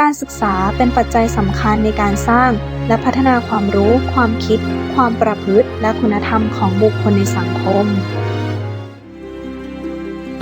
การศึกษาเป็นปัจจัยสำคัญในการสร้าง และพัฒนาความรู้ ความคิด ความประพฤติ และคุณธรรมของบุคคลในสังคม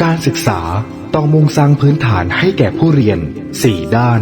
การศึกษาต้องมุ่งสร้างพื้นฐานให้แก่ผู้เรียน 4 ด้าน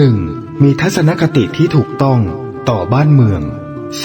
1. มีทัศนคติที่ถูกต้อง ต่อบ้านเมือง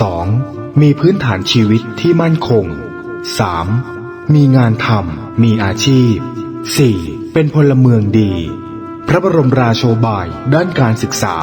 2. มีพื้นฐานชีวิตที่มั่นคง 3. มีงานทำมีอาชีพ 4. เป็นพลเมืองดี พระบรมราโชบาย ด้านการศึกษา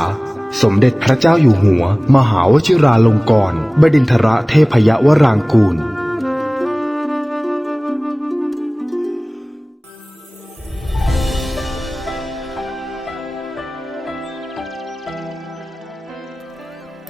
สมเด็จพระเจ้าอยู่หัว มหาวชิราลงกรณบดินทรเทพยวรางกูล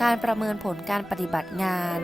การประเมินผลการปฏิบัติงาน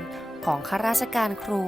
ของข้าราชการครู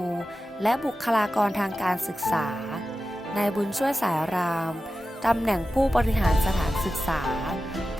และบุคลากรทางการศึกษานายบุญช่วยสายราม ตำแหน่งผู้บริหารสถานศึกษา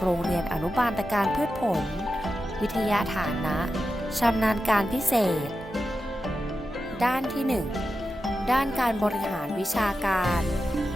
โรงเรียนอนุบาลตะการพืชผล วิทยาฐานะชำนาญการพิเศษ ด้านที่ 1 ด้านการบริหารวิชาการ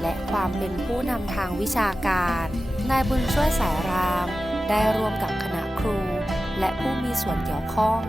และความเป็นผู้นำทางวิชาการ นายบุญช่วยสายราม ได้ร่วมกับคณะครู และผู้มีส่วนเกี่ยวข้อง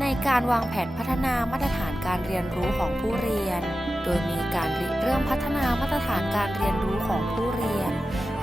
ในการวางแผนพัฒนามาตรฐานการเรียนรู้ของผู้เรียน โดยมีการริเริ่มพัฒนามาตรฐานการเรียนรู้ของผู้เรียน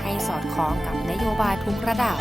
ให้สอดคล้องกับนโยบายทุกระดับ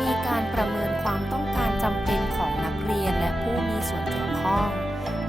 มีการประเมินความต้องการจำเป็นของนักเรียนและผู้มีส่วนเกี่ยวข้อง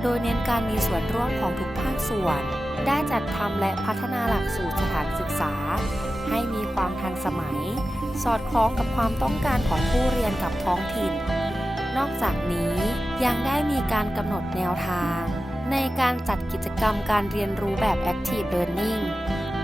โดยเน้นการมีส่วนร่วมของทุกภาคส่วน ได้จัดทำและพัฒนาหลักสูตรสถานศึกษา ให้มีความทันสมัย สอดคล้องกับความต้องการของผู้เรียนกับท้องถิ่น นอกจากนี้ยังได้มีการกำหนดแนวทาง ในการจัดกิจกรรมการเรียนรู้แบบ Active Learning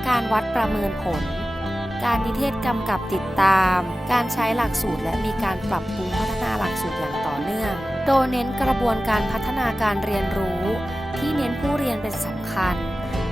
การวัดประเมินผล การนิเทศกำกับติดตาม การใช้หลักสูตรและมีการปรับปรุงพัฒนาหลักสูตรอย่างต่อเนื่อง โดยเน้นกระบวนการพัฒนาการเรียนรู้ ที่เน้นผู้เรียนเป็นสำคัญ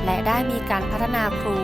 และได้มีการพัฒนาครู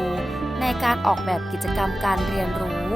ในการออกแบบกิจกรรมการเรียนรู้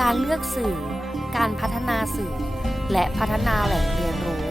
การเลือกสื่อ การพัฒนาสื่อ และพัฒนาแหล่งเรียนรู้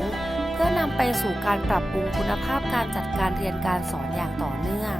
พื่อนำไปสู่การปรับปรุงคุณภาพการจัดการเรียนการสอนอย่างต่อเนื่อง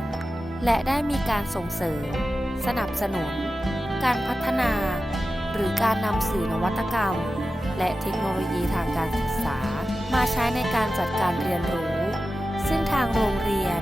และได้มีการส่งเสริม สนับสนุน การพัฒนา หรือการนำสื่อนวัตกรรม และเทคโนโลยีทางการศึกษา มาใช้ในการจัดการเรียนรู้ ซึ่งทางโรงเรียน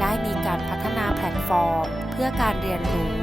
ได้มีการพัฒนาแพลตฟอร์ม เพื่อการเรียนรู้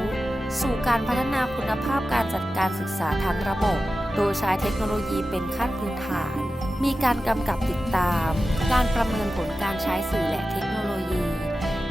สู่การพัฒนาคุณภาพการจัดการศึกษาทั้งระบบ โดยใช้เทคโนโลยีเป็นขั้นพื้นฐาน มีการกำกับติดตาม การประเมินผลการใช้สื่อและเทคโนโลยี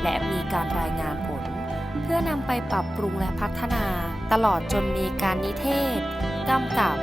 และมีการรายงานผล เพื่อนำไปปรับปรุงและพัฒนา ตลอดจนมีการนิเทศกำกับ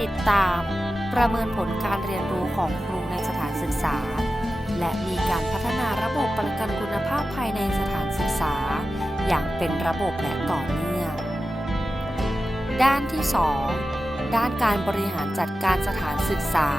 ติดตาม ประเมินผลการเรียนรู้ของครูในสถานศึกษา และมีการพัฒนาระบบประกันคุณภาพภายในสถานศึกษา อย่างเป็นระบบและต่อเนื่อง ด้านที่ 2 ด้านการบริหารจัดการสถานศึกษา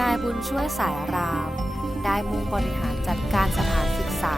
นายบุญช่วยสายราม ได้มุ่งบริหารจัดการสถานศึกษา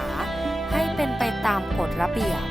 ให้เป็นไปตามกฎระเบียบ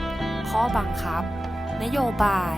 ข้อบังคับ นโยบาย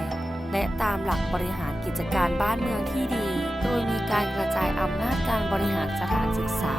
และตามหลักบริหารกิจการบ้านเมืองที่ดี โดยมีการกระจายอำนาจการบริหารสถานศึกษา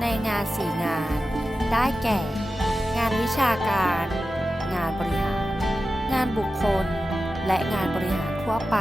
ในงาน4งาน ได้แก่ งานวิชาการ งานบริหาร งานบุคคล และงานบริหารทั่วไป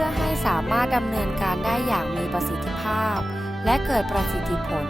พื่อให้สามารถดำเนินการได้อย่างมีประสิทธิภาพ และเกิดประสิทธิผล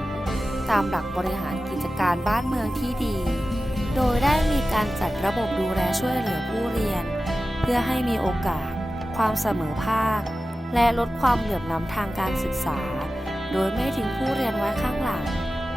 ตามหลักบริหารกิจการบ้านเมืองที่ดี โดยได้มีการจัดระบบดูแลช่วยเหลือผู้เรียน เพื่อให้มีโอกาส ความเสมอภาค และลดความเหลื่อมล้ำทางการศึกษา โดยไม่ทิ้งผู้เรียนไว้ข้างหลัง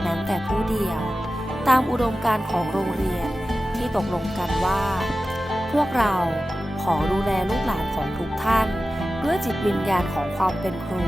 แม้แต่ผู้เดียว ตามอุดมการของโรงเรียนที่ตกลงกันว่า พวกเราขอดูแลลูกหลานของทุกท่าน ด้วยจิตวิญญาณของความเป็นครู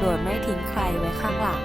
โดยไม่ทิ้งใครไว้ข้างหลัง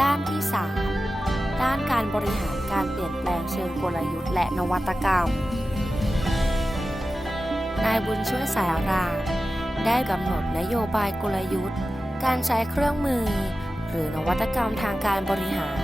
ด้านที่ 3 ด้านการบริหารการเปลี่ยนแปลงเชิงกลยุทธ์และนวัตกรรม นายบุญช่วยสายรามได้กำหนดนโยบายกลยุทธ์ การใช้เครื่องมือ หรือนวัตกรรมทางการบริหาร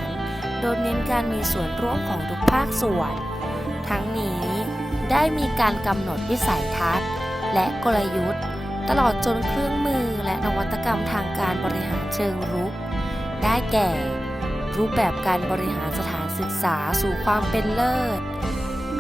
โดยเน้นการมีส่วนร่วมของทุกภาคส่วน ทั้งนี้ได้มีการกำหนดวิสัยทัศน์ และกลยุทธ์ ตลอดจนเครื่องมือและนวัตกรรมทางการบริหารเชิงรุก ได้แก่ รูปแบบการบริหารสถานศึกษาสู่ความเป็นเลิศ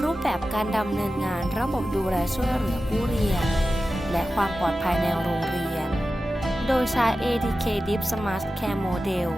รูปแบบการดำเนินงานระบบดูแลช่วยเหลือผู้เรียน และความปลอดภัยในโรงเรียน โดยใช้ ADK Deep Smart Care Model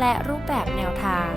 และรูปแบบแนวทาง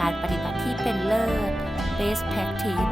การปฏิบัติที่เป็นเลิศ Best Practice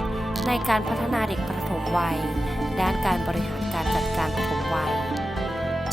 ในการพัฒนาเด็กประถมวัย ด้านการบริหารการจัดการปฐมวัย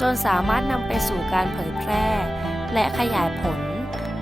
จนสามารถนำไปสู่การเผยแพร่ และขยายผล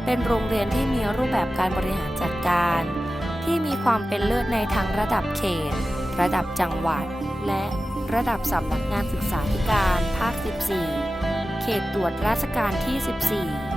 เป็นโรงเรียนที่มีรูปแบบการบริหารจัดการ ที่มีความเป็นเลิศในทั้งระดับเขต ระดับจังหวัด และระดับสำนักงานศึกษาธิการภาค 14 เขตตรวจราชการที่ 14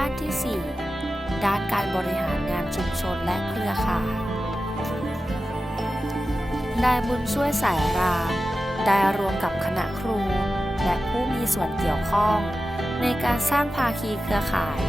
ด้านที่ 4 ด้านการบริหารงานชุมชนและเครือข่าย นายบุญช่วยสายราม ได้รวมกับคณะครู และผู้มีส่วนเกี่ยวข้อง ในการสร้างภาคีเครือข่าย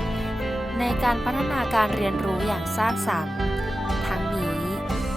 ในการพัฒนาการเรียนรู้อย่างสร้างสรรค์ ทั้งนี้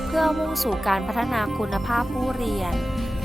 เพื่อมุ่งสู่การพัฒนาคุณภาพผู้เรียน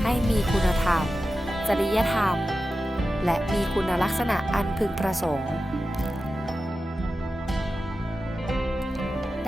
ให้มีคุณธรรม จริยธรรมและมีคุณลักษณะอันพึงประสงค์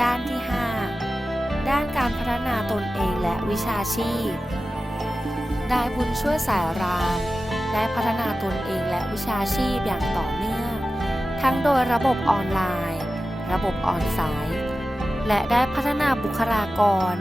ด้านที่ 5 ด้านการพัฒนาตนเองและวิชาชีพ ได้บุญช่วยสายรามได้พัฒนาตนเองและวิชาชีพอย่างต่อเนื่อง ทั้งโดยระบบออนไลน์ ระบบออนไซต์ และได้พัฒนาบุคลากร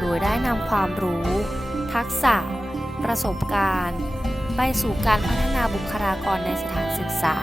โดยได้นำความรู้ ทักษะ ประสบการณ์ ไปสู่การพัฒนาบุคลากรในสถานศึกษา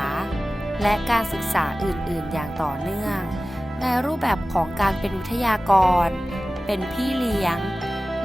และการศึกษาอื่น ๆ อย่างต่อเนื่อง ในรูปแบบของการเป็นวิทยากร เป็นพี่เลี้ยง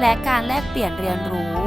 และการแลกเปลี่ยนเรียนรู้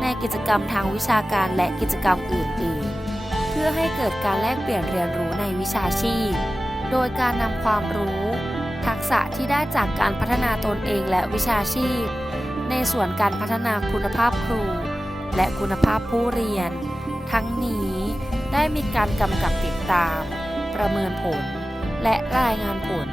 ในกิจกรรมทางวิชาการและกิจกรรมอื่น ๆ เพื่อให้เกิดการแลกเปลี่ยนเรียนรู้ในวิชาชีพ โดยการนำความรู้ ทักษะที่ได้จากการพัฒนาตนเองและวิชาชีพ ในส่วนการพัฒนาคุณภาพครู และคุณภาพผู้เรียน ทั้งนี้ได้มีการกำกับติดตาม ประเมินผลและรายงานผล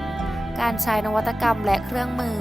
การใช้นวัตกรรมและเครื่องมือ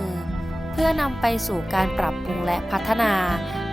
เพื่อนำไปสู่การปรับปรุงและพัฒนา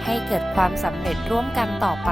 ให้เกิดความสำเร็จร่วมกันต่อไป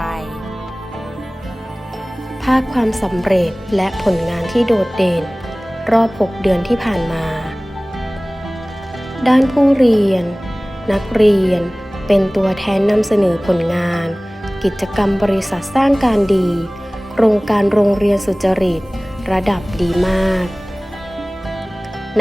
ภาคความสำเร็จและผลงานที่โดดเด่น รอบ 6 เดือนที่ผ่านมา ด้านผู้เรียน นักเรียนเป็นตัวแทนนำเสนอผลงาน กิจกรรมบริษัทสร้างการดี โครงการโรงเรียนสุจริต ระดับดีมาก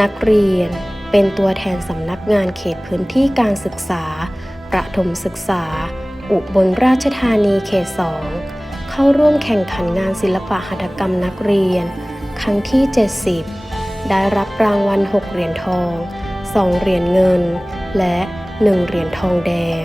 นักเรียน เป็นตัวแทนสำนักงานเขตพื้นที่การศึกษา ประถมศึกษา อุบลราชธานีเขต 2 เข้าร่วมแข่งขันงานศิลปะหัตถกรรมนักเรียน ครั้งที่ 70 ได้รับรางวัล 6 เหรียญทอง 2 เหรียญเงิน และ 1 เหรียญทองแดง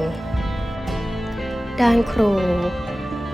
ด้านครู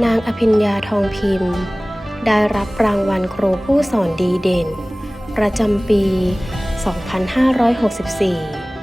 นางอภิญญาทองพิมพ์ ได้รับรางวัลครูผู้สอนดีเด่น ประจำปี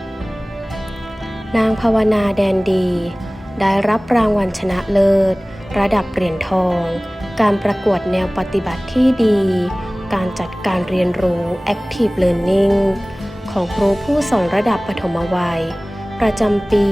2564 นางภาวนาแดนดี ได้รับรางวัลชนะเลิศ ระดับเหรียญทอง การประกวดแนวปฏิบัติที่ดี การจัดการเรียนรู้ Active Learning ของครูผู้สอนระดับปฐมวัย ประจำปี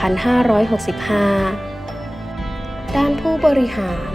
2565 ด้านผู้บริหาร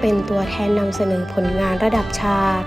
เป็นตัวแทนนำเสนอผลงานระดับชาติ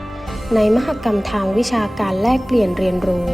ในมหกรรมทางวิชาการแลกเปลี่ยนเรียนรู้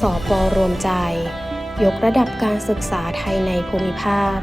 สอปอรวมใจ ยกระดับการศึกษาไทยในภูมิภาค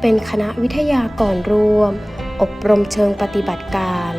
เป็นคณะวิทยากรร่วม อบรมเชิงปฏิบัติการ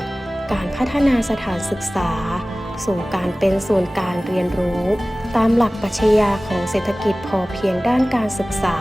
การพัฒนาสถานศึกษา สู่การเป็นส่วนการเรียนรู้ ตามหลักปรัชญาของเศรษฐกิจพอเพียงด้านการศึกษา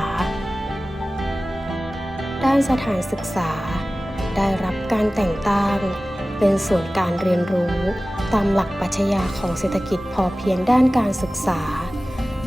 ด้านสถานศึกษา ได้รับการแต่งตั้ง เป็นส่วนย์การเรียนรู้ ตามหลักปรัชญาของเศรษฐกิจพอเพียงด้านการศึกษา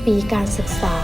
ปีการศึกษา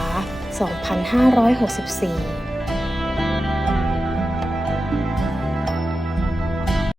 2564